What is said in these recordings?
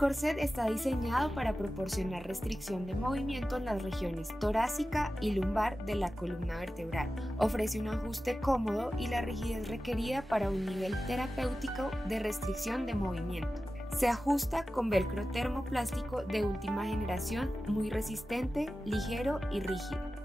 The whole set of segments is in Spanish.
corset está diseñado para proporcionar restricción de movimiento en las regiones torácica y lumbar de la columna vertebral. Ofrece un ajuste cómodo y la rigidez requerida para un nivel terapéutico de restricción de movimiento. Se ajusta con velcro termoplástico de última generación muy resistente, ligero y rígido.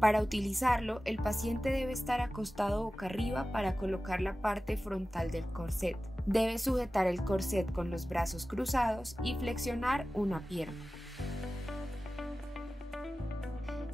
Para utilizarlo, el paciente debe estar acostado boca arriba para colocar la parte frontal del corset. Debe sujetar el corset con los brazos cruzados y flexionar una pierna.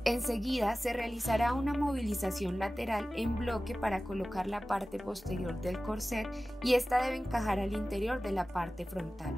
Enseguida se realizará una movilización lateral en bloque para colocar la parte posterior del corset y esta debe encajar al interior de la parte frontal.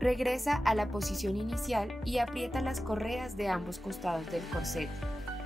Regresa a la posición inicial y aprieta las correas de ambos costados del corset.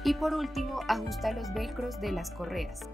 Y por último, ajusta los velcros de las correas.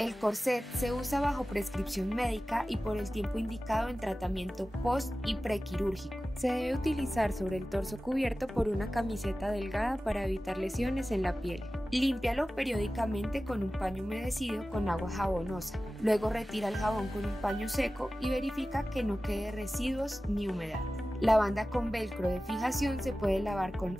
El corset se usa bajo prescripción médica y por el tiempo indicado en tratamiento post y prequirúrgico. Se debe utilizar sobre el torso cubierto por una camiseta delgada para evitar lesiones en la piel. Límpialo periódicamente con un paño humedecido con agua jabonosa. Luego retira el jabón con un paño seco y verifica que no quede residuos ni humedad. La banda con velcro de fijación se puede lavar con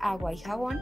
agua y jabón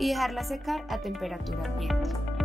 y dejarla secar a temperatura ambiente.